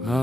İçim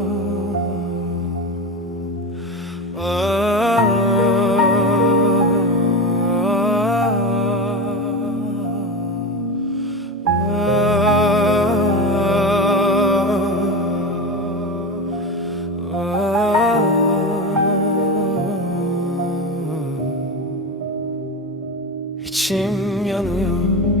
yanıyor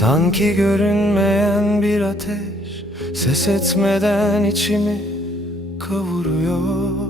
Sanki görünmeyen bir ateş Ses etmeden içimi kavuruyor.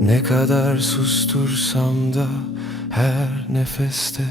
Ne kadar sustursam da her nefeste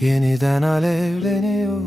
yeniden alevleniyor.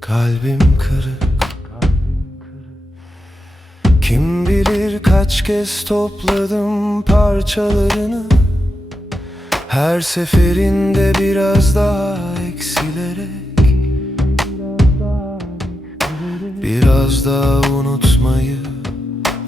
Kalbim kırık. Kim bilir kaç kez topladım parçalarını Her seferinde biraz daha eksilerek Biraz daha unutmayı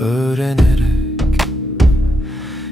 öğrenerek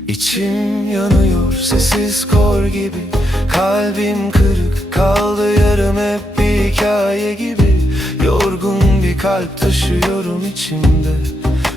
İçim yanıyor sessiz kor gibi. Kalbim kırık kaldı yarım hep bir hikaye gibi. Yorgun bir kalp taşıyorum içimde.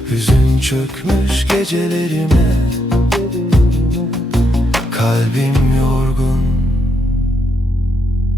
Hüzün çökmüş gecelerime Kalbim yorgun.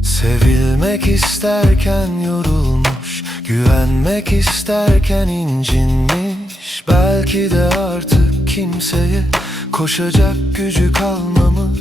Sevilmek isterken yorulmuş Güvenmek isterken incinmiş. Belki de artık kimseye Koşacak gücü kalmamış.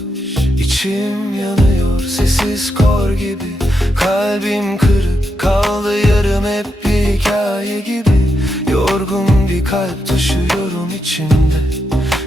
İçim yanıyor sessiz kor gibi. Kalbim kırık kaldı yarım hep bir hikaye gibi. Yorgun bir kalp taşıyorum içimde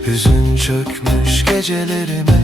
Hüzün çökmüş gecelerime.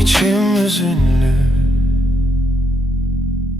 İçim hüzünlü.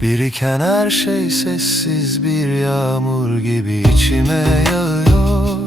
Biriken her şey sessiz bir yağmur gibi içime yağıyor.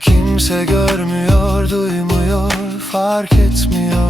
Kimse görmüyor, duymuyor, fark etmiyor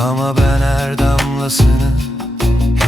Ama ben her damlasını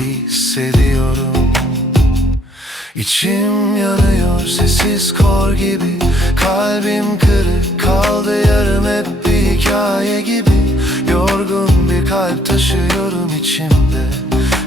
hissediyorum. İçim yanıyor sessiz kor gibi. Kalbim kırık kaldı yarım hep bir hikaye gibi. Yorgun bir kalp taşıyorum içimde.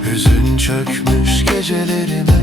Hüzün çökmüş gecelerime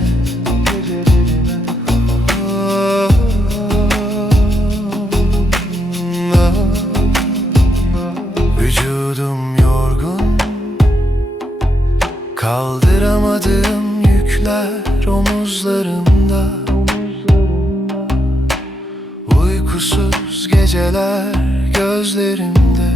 geceler gözlerimde.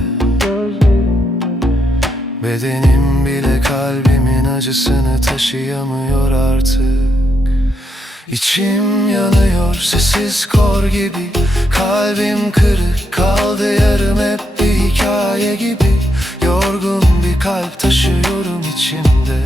Bedenim bile kalbimin acısını taşıyamıyor artık. İçim yanıyor sessiz kor gibi. Kalbim kırık kaldı yarım hep bir hikaye gibi. Yorgun bir kalp taşıyorum içimde.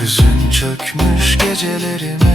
Hüzün çökmüş gecelerime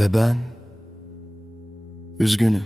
Ve ben Üzgünüm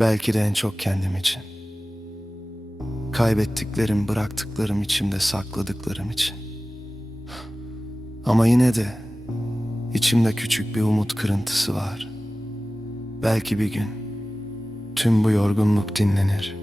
Belki de en çok kendim için Kaybettiklerim, bıraktıklarım içimde sakladıklarım için. Ama yine de içimde küçük bir umut kırıntısı var. Belki bir gün tüm bu yorgunluk dinlenir.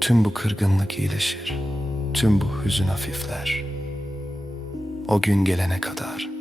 Tüm bu kırgınlık iyileşir. Tüm bu hüzün hafifler. O gün gelene kadar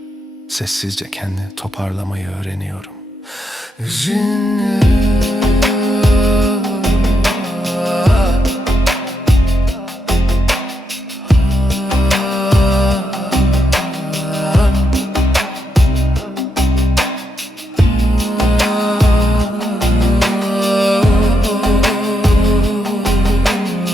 sessizce kendi toparlamayı öğreniyorum. Hüzünlü